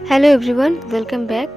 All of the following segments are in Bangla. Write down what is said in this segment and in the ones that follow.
হ্যালো এভরিওয়ান ওয়েলকাম ব্যাক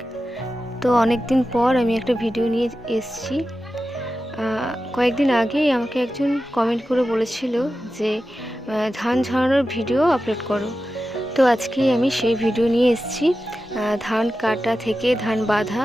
তো অনেক দিন পর আমি একটা ভিডিও নিয়ে এসেছি। কয়েকদিন আগেই আমাকে একজন কমেন্ট করে বলেছিল যে ধান ঝরানোর ভিডিও আপলোড করো। তো আজকে আমি সেই ভিডিও নিয়ে এসেছি। ধান কাটা থেকে ধান বাঁধা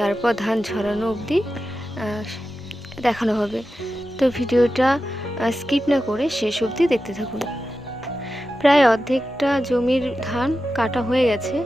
তারপর ধান ঝরানো অবধি দেখানো হবে। তো ভিডিওটা স্কিপ না করে শেষ অবধি দেখতে থাকুন। প্রায় অর্ধেকটা জমির ধান কাটা হয়ে গেছে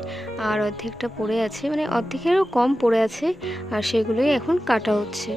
আর অর্ধেকটা পড়ে আছে মানে অর্ধেকেরও কম পড়ে আছে আর সেগুলোই এখন কাটা হচ্ছে।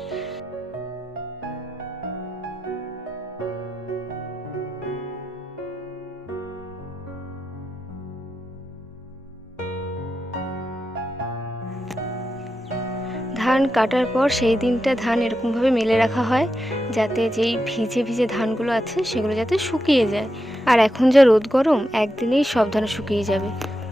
ধান কাটার পর সেই দিনটা ধান এরকমভাবে মেলে রাখা হয়, যাতে যেই ভিজে ভিজে ধানগুলো আছে সেগুলো যাতে শুকিয়ে যায়। আর এখন যা রোদ গরম, একদিনেই সব ধান শুকিয়ে যাবে।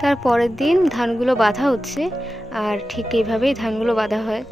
তার পরের দিন ধানগুলো বাঁধা হচ্ছে, আর ঠিক এইভাবেই ধানগুলো বাঁধা হয়।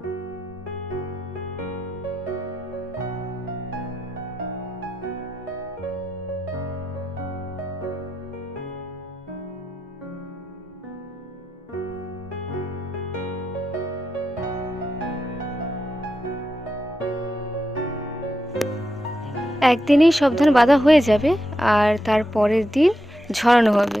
একদিনেই সব ধান বাঁধা হয়ে যাবে আর তার পরের দিন ঝরানো হবে।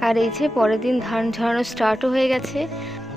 আর এই যে পরের দিন ধান ঝরানো স্টার্টও হয়ে গেছে।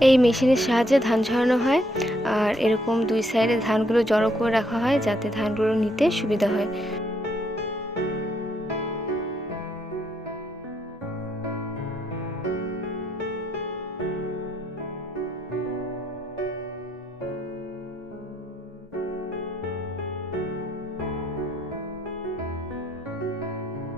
এই মেশিনের সাহায্যে ধান ঝরানো হয়। আর এরকম দুই সাইডে ধানগুলো জড়ো করে রাখা হয় যাতে ধানগুলো নিতে সুবিধা হয়।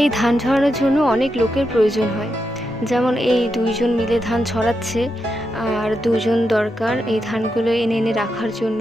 এই ধান ঝরানোর জন্য অনেক লোকের প্রয়োজন হয়। যেমন এই দুইজন মিলে ধান ছড়াচ্ছে আর দুজন দরকার এই ধানগুলো এনে এনে রাখার জন্য।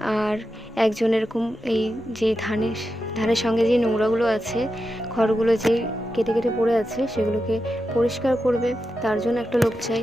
আর একজন এরকম এই যে ধানের ধানের সঙ্গে যে নোংরাগুলো আছে, খড়গুলো যে কেটে কেটে পড়ে আছে, সেগুলোকে পরিষ্কার করবে। তার জন্য একটা লোক চাই।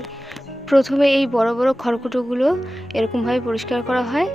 প্রথমে এই বড় বড় খড়কুটোগুলো এরকমভাবে পরিষ্কার করা হয়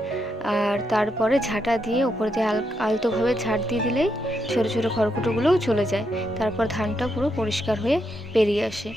আর তারপরে ঝাঁটা দিয়ে উপর দিয়ে আল আলতোভাবে ঝাঁট দিয়ে দিলেই ছোটো ছোটো খড়কুটোগুলোও চলে যায়। তারপর ধানটা পুরো পরিষ্কার হয়ে বেরিয়ে আসে।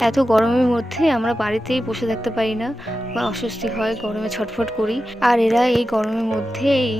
এত গরমের মধ্যে আমরা বাড়িতেই বসে থাকতে পারি না, বা অস্বস্তি হয়, গরমে ছটফট করি। আর এরা এই গরমের মধ্যেই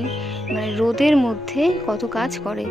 মানে রোদের মধ্যে কত কাজ করে।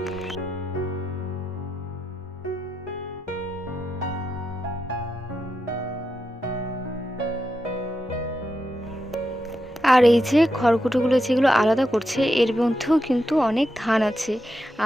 আর এই যে খড়কুটোগুলো যেগুলো আলাদা করছে, এর মধ্যেও কিন্তু অনেক ধান আছে।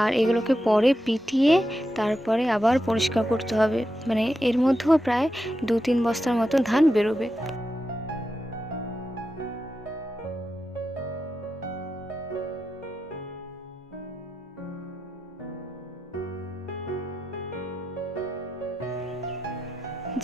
আর এগুলোকে পরে পিটিয়ে তারপরে আবার পরিষ্কার করতে হবে। মানে এর মধ্যেও প্রায় দু তিন বস্তার মতো ধান বেরোবে।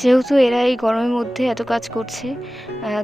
যেহেতু এরা এই গরমের মধ্যে এত কাজ করছে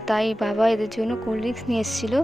তাই বাবা এদের জন্য কোল্ড ড্রিঙ্কস নিয়ে এসেছিল,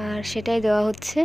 আর সেটাই দেওয়া হচ্ছে।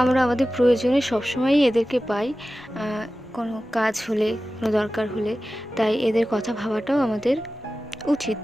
আমরা আমাদের প্রয়োজনে সবসময়ই এদেরকে পাই কোনো কাজ হলে, কোনো দরকার হলে, তাই এদের কথা ভাবাটাও আমাদের উচিত।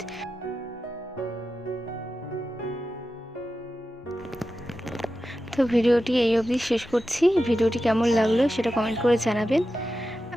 তো ভিডিওটি এই অবধি শেষ করছি। ভিডিওটি কেমন লাগল সেটা কমেন্ট করে জানাবেন।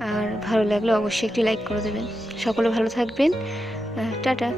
আর ভালো লাগলে অবশ্যই একটি লাইক করে দেবেন। সকলে ভালো থাকবেন। টাটা।